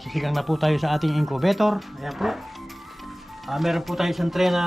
Magsisigang na po tayo sa ating incubator. Ayan po. Ah, meron po tayo isang tray na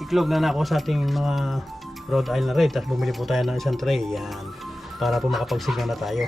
iklog na nakuha sa ating mga Rhode Island Red. Tapos bumili po tayo ng isang tray. Yan. Para po makapagsigang na tayo.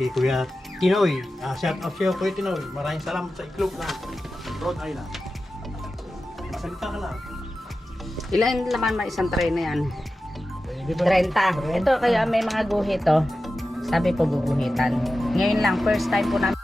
Si Kuya Tinoy. Ah, shout out sa'yo Kuya Tinoy. Maraming salamat sa iklog na Rhode Island. Masalita ka lang. Ilan laman may isang tray na yan? Eh, di ba? 30. Ito kaya may mga guhit oh. Sabi ko guguhitan. Ngayon lang, first time po namin.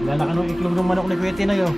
Lalaki ng iklog ng manok ni Kuya Tinoy. Oh.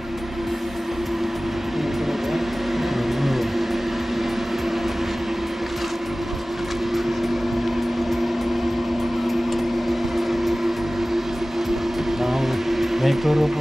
May turo po.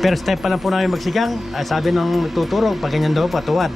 First time pa lang po namin magsigang. Ah, sabi ng nagtuturo, pag ganyan daw patuwad.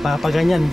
Pa, pag ganyan,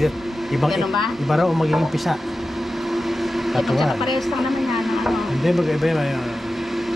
ibang, Ganun ba? iba raw ang magiging pisa. Ito Patuwad. tsaka parehas lang naman yan. Ano. Hindi, mag-iba yun.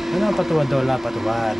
Ano patuwad daw? La, patuwad.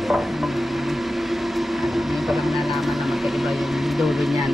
Hindi ko lang nalaman na magkaiba yung dulo niyan.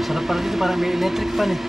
Masarap pala dito, parang may electric pan eh.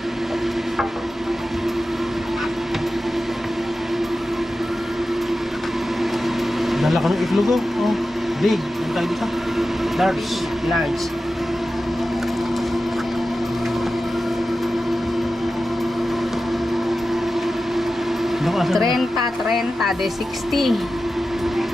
Lalaki ng itlog oh. oh. Big. Ang tawag dito? Large. Large. 30, 30, de 60.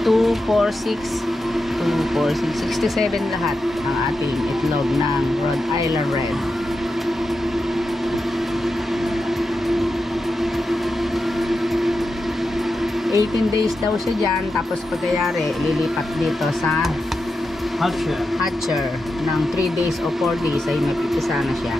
2, 4, 6. 2, 4, 6. 67 lahat ang ating itlog ng Rhode Island Red. Eighteen days daw siya dyan, tapos pagkayari, lilipat dito sa Hot shell. hatcher ng 3 days o 4 days ay mapipisa na siya.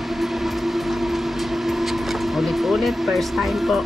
Ulit-ulit, first time po.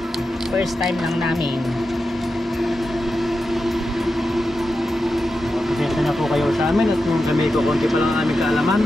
First time lang namin. Pasensya na po kayo sa amin at kung kami ko konti pa lang ang aming kaalaman.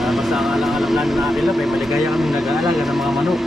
Uh, basta ang alang-alam namin na akin ay maligaya kami nag-aalaga ng mga manok.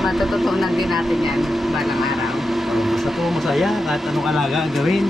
Matututunan din natin yan balang araw. Oh, basta po masaya kahit anong alaga ang gawin.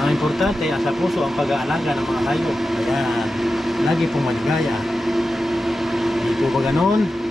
Ang importante, asa puso ang pag-aalaga ng mga hayop. Ayan, lagi pong maligaya. Hindi po ba ganon?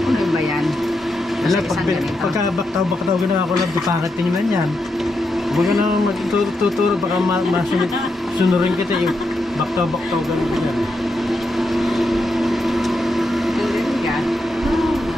Ano ba yan? Kasi pag, pagka baktaw-baktaw ginawa ko lang, dipakit din naman yan. Huwag ka nang magtuturo, baka ma masunod, sunurin kita yung baktaw-baktaw gano'n yan.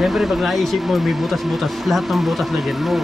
Siyempre, pag naisip mo, may butas-butas, lahat ng butas na dyan mo.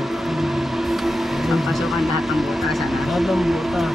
Pagpasukan lahat ng butas, ano? Lahat ng butas.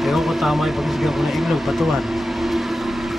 Ewan ko tama yung pagkasigaw ko na iglog, patuwan.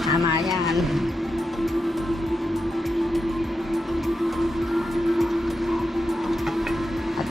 Tama yan.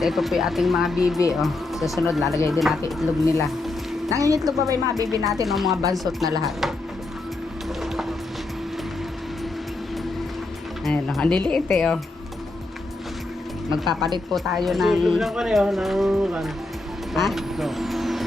Ito po yung ating mga bibi, oh. Susunod, lalagay din natin itlog nila. Nangingitlog pa ba yung mga bibi natin, oh, mga bansot na lahat? Ayan, oh. Ang liliit eh, oh. Magpapalit po tayo ng... lang ka niyo, ng... ano, Ha? Ito.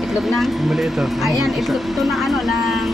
Itlog ng... Mali ito. Ayan, itlog to na ano, ng...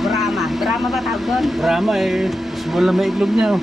Brahma. Brahma ba tawag doon? Drama eh, small na may iglog niya. oh.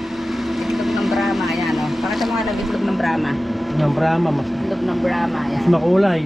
Itlog ng Brahma, ayan o. Pakita mo nga lang itlog ng Brahma. Ng Brahma, mas, Itlog ng Brahma, ayan. mas makulay.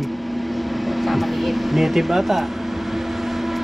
Sa maliit. Native ata.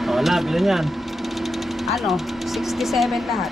O, wala, bilan yan. Ano? 67 lahat.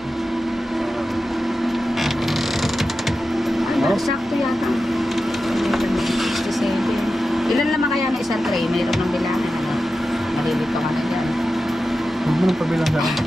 Ano, Oh. sakto yata. 67. Ilan naman kaya na isang tray? Mayroon ng bilangan. Ano? Malilito ka na dyan. Huwag mo nang pabilang sa akin.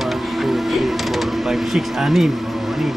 1, 2, 3, 4, 5, 6, 6, 6. O, 6.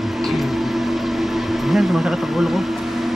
Yan, sumasakit ang ulo ko.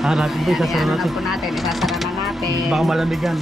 Hanapin Ayan, isasara natin. po natin. Isasara na natin. Baka malamig yan.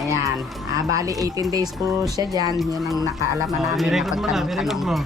Ayan. Ah, bali 18 days po siya dyan. Yun ang nakaalaman O, namin na i-record mo na, i-record mo.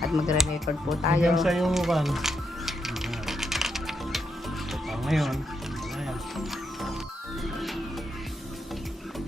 At magre-record po tayo. Tayo. sa yung kan. O, ngayon. Ayan.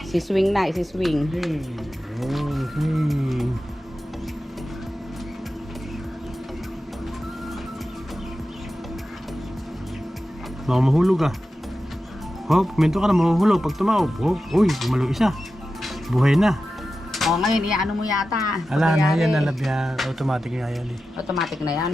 Si-swing na, si-swing. Okay. Okay. Baka mahulog ah. Hop, minto ka na mahuhulog pag tumawag. Hop, uy, gumalog isa. Buhay na. O, ngayon, iyaano mo yata. Ala na Pagkayari. yan, nalab yan. Automatic nga yan eh. Automatic na yan.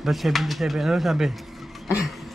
Ba't 77? Ano sabi?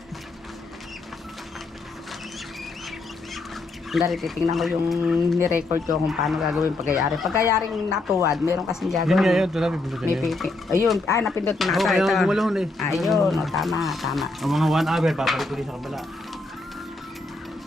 Dari titingnan ko yung ni-record ko kung paano gagawin pagkayari. Pagkayaring natuwad, meron kasing Yan gagawin. yun, ito na pipindutin May yun. pipi. Ayun, ah, napindot na Oo, ako gumulahon eh. Ayun, o, tama, tama. Ang mga 1 hour, papalik ko rin sa kabila.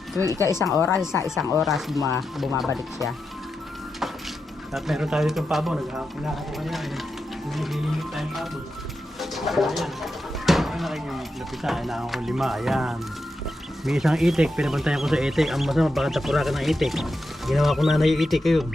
Tuwing ika isang oras, sa isang oras, buma, bumabalik siya. At meron tayo ditong pabo, nagkakakilaka ko kanina. Hindi lilimit tayong pabo. Ayan. Ano na yung lapisa, kailangan ko lima, ayan. May isang itik, pinabantayan ko sa itik. Ang masama, baka tapura ka ng itik. Ginawa ko na na yung itik yun.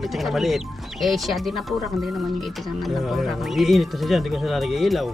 Itik na maliit. Eh, siya din napura, hindi naman yung itik ang napura. iinit na siya hindi ko sila nag ilaw.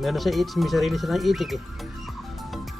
Meron sa itik, may sarili silang itik eh.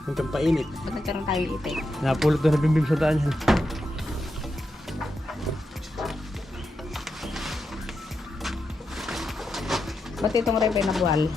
Yung pampainit. Ba't nagkaroon tayo itik? Napulot na nabimbim sa daan yan. Ba't itong repe na buwal?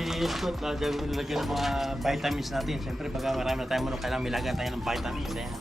Lagyan ko nilagyan ng mga vitamins natin. Siyempre, pagka marami na tayo manok, kailangan milagan tayo ng vitamins. Ayan.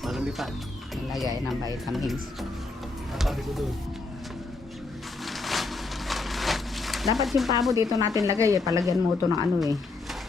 Marami pa. Nilagay ng vitamins. Sabi ko doon. Dapat yung pabo dito natin lagay eh. Palagyan mo ito ng ano eh.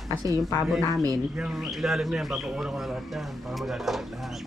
Kasi yung pabo Okay. namin, Yung ilalim na yan, papakunan ko na lahat yan. Para magagamit lahat.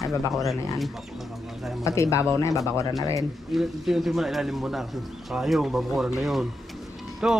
ay babakura na yan. Na. Pati ibabaw na yan, babakura na rin. Ito yung mga ilalim muna kasi tayo, babakuran na yun. Ito.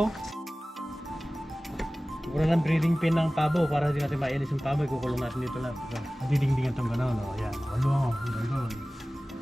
Wala ng breeding pin ng pabo para hindi natin mainis yung pabo, ikukulong natin dito lang. Didingdingan itong gano'n, no? Ayan, walo, hanggang doon.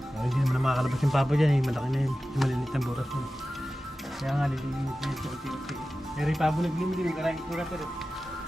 So, hindi naman na makakalabas yung pabo dyan, eh. malaki na yun. Yung maliliit ang butas mo. Kaya nga, lililimit na yun, unti-unti. Pero yung pabo naglimit yung karang ikura pero.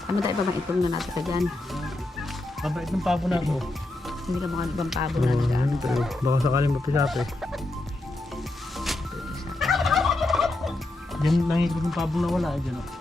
Ano tayo pa bang itong na natin ka dyan? Mabait ng pabo na ito. Hindi ka mga ibang pabo na nag-ano. pero baka sakaling mapisape. Yan nangikot yung pabo na wala, eh, dyan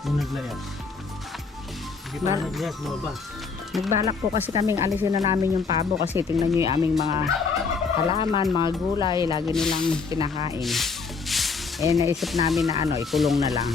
o. Yung naglayas. Hindi pa Bal- naglayas, lumabas. Nagbalak po kasi kaming alisin na namin yung pabo kasi tingnan nyo yung aming mga halaman, mga gulay, lagi nilang kinakain. Eh naisip namin na ano, ikulong na lang.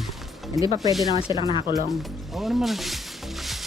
Hindi ba pwede naman silang nakakulong? Oo naman.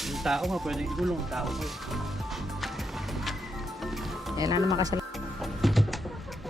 Yung tao nga, pwede ikulong. Tao ko. Eh, wala naman kasal.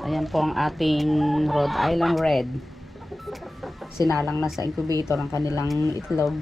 Ayan po ang ating Rhode Island Red. Sinalang na sa incubator ang kanilang itlog.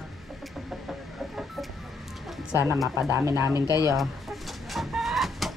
Sana mapadami namin kayo.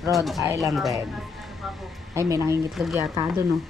Rhode Island Red. Ay, may nangingitlog yata doon, oh.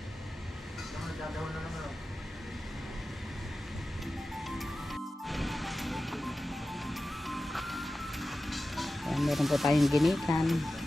Ayan, meron po tayong ginikan.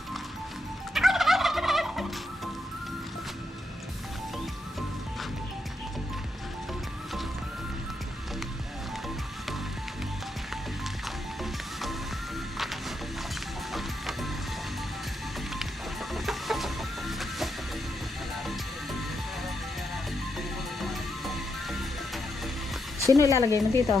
Sino ilalagay mo dito?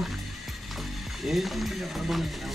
Eh, ang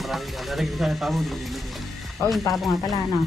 maraming lalagay ko sa tao, hindi nilagay. Oh, yung pabo nga pala, no?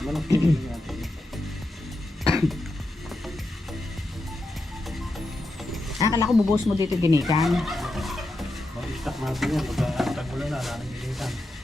Manok natin. Ah, kala ko bubuhos mo dito ginikan. Mag-stock natin yan. Pagka-tagulan na, lalang gilitan.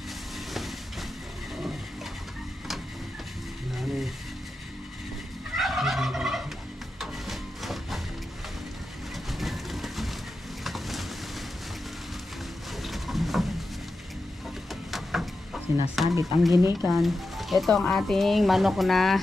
Sinasabit ang ginikan. Ito ang ating manok na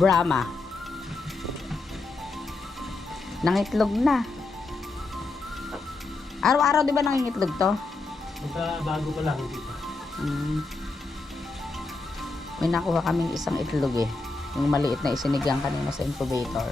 Brahma. Nangitlog na. Araw-araw di ba nangingitlog to? Basta bago pa lang, hindi pa. Mm. May nakuha kaming isang itlog eh. Yung maliit na isinigang kanina sa incubator.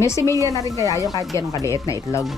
May similya na rin kaya yung kahit ganong kaliit na itlog.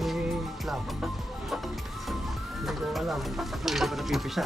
Eh, club. Hindi ko alam. Hindi ko napipisa.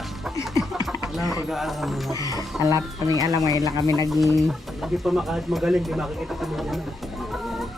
Alam ko pag-aaralan mo natin. Alam, kaming alam ngayon kami nag... Hindi pa makahit magaling, di makikita ko mo yan.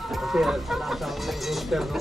Kasi uh, nasa rooster no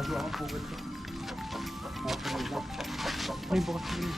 Gago ako po ito. Okay. May bukas na rin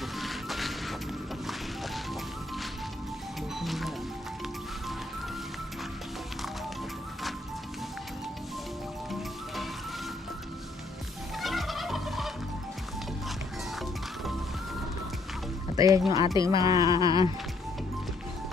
At ayan yung ating mga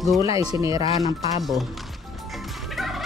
gulay, sinira ng pabo.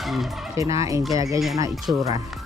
Hmm, sinain, kaya ganyan ang itsura.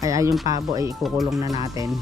Kaya yung pabo ay ikukulong na natin.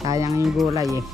Sayang yung gulay eh.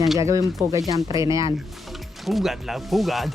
Yan, gagawin mo po ganyan ang tray na yan. Pugad lang, pugad.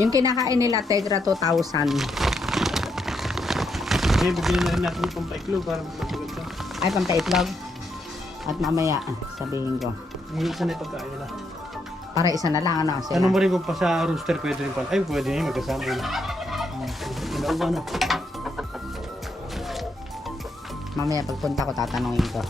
Yung kinakain nila, Tegra 2,000. Kaya bibili na rin natin itong paiklog para magpapagod ka. Ay, pampaitlog. At mamaya, sabihin ko. Yung isa na ipagkain nila. Para isa na lang, ano? Sila. Ano mo rin kung pa sa rooster pwede rin pala. Ay, pwede rin magkasama yun. Inauba na. Mamaya pagpunta ko, tatanungin ko.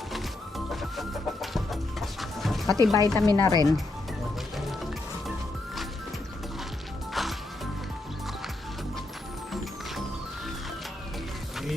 Pati vitamin na rin.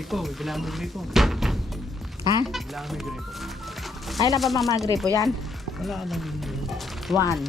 Gripo, bilang mo gripo. Ha? Bilang mo gripo. Ay, ilan pa bang mga gripo yan? Wala ka nang yun. One.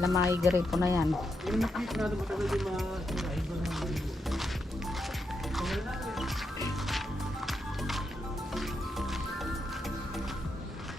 Ilang mga gripo na yan? Yung nakikita natin matagal yung mga idol ng gripo.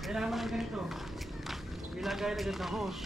Kailangan ng ganito. Ilagay na ganito hose.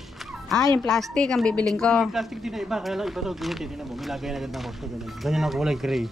Ah, yung plastic ang bibiling ko. Yung plastic din na iba, kaya lang iba to, ganyan titignan mo. Milagay na ganito hose na ganyan. Ganyan ang kulay gray.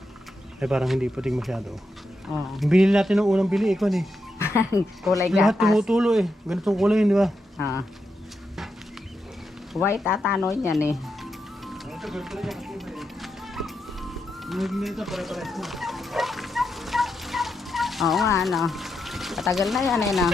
Ay parang hindi puting masyado. Oh. Yung binili natin ng unang bili, ikaw eh. Kulay Lahat gatas. tumutulo eh. Ganitong kulay yun, di ba? Ah. White at ano yan eh. Ito, ganito eh. Yung ganito, pare-pares mo. Oo nga, ano. Matagal na yan eh, no?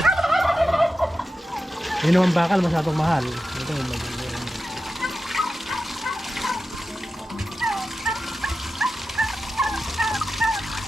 Yun naman bakal, masyadong mahal. Ito, mag-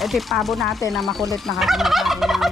Ito yung pabo natin na makulit na kakumakain ng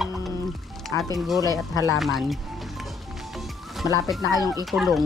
ating gulay at halaman. Malapit na kayong ikulong.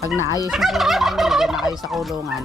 Pag naayos yung kulungan nyo, na kayo sa kulungan.